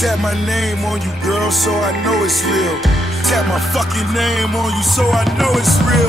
Tap my name on you, girl, so I know it's real. Tap my fucking name on you, so I know it's real.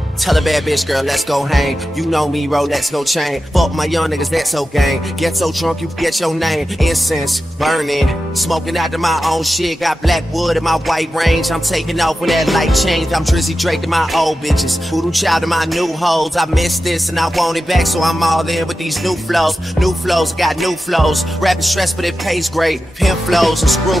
Tell a bad bitch, girl, let's go hang. You know me, bro, let's go chain. Fuck my young niggas, that's so gang. Get so drunk, you forget your name. Incense burning, smoking out of my own shit. Got black wood in my white range. I'm taking off when that light change. I'm Drizzy Drake to my old bitches. Voodoo child to my new hoes. I miss this and I want it back, so I'm all in with these new flows. New flows, got new flows. Rapping stress, but it pays great. Pimp flows and screw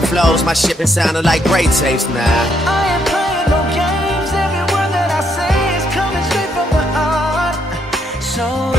flows. My shit been sounding like great taste now. Oh, I So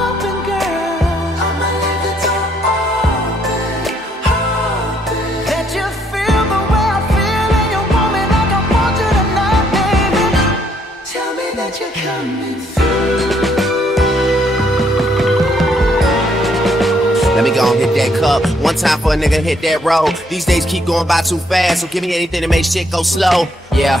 Let me go and hit that cup. One time for a nigga hit that road. These days keep going by too fast, so give me anything to make shit go slow. Yeah.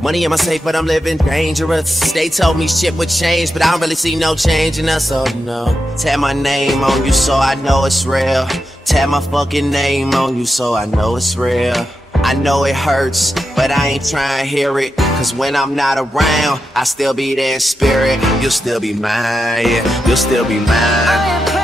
Money in my safe, but I'm living dangerous. They told me shit would change, but I don't really see no change in us, so no. Tap my name on you so I know it's real. Tap my fucking name on you so I know it's real. I know it hurts, but I ain't trying to hear it. Cause when I'm not around, I still be there in spirit. You'll still be mine, yeah. You'll still be mine. Oh,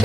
I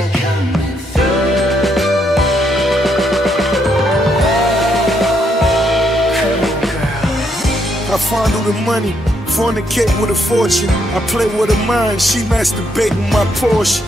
fondle the money, fornicate with a fortune. I play with her mind, she masturbating my Porsche.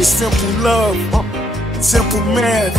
It's simple love, simple math.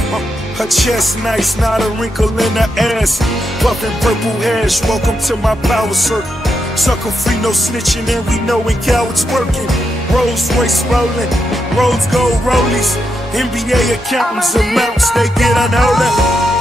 Her chest nice, not a wrinkle in her ass. Puffin' purple hash, welcome to my power circle. Sucker free, no snitching, and we know when cowards working. Rolls Royce rolling, roads gold rollies. NBA accountants, amounts they get unholy.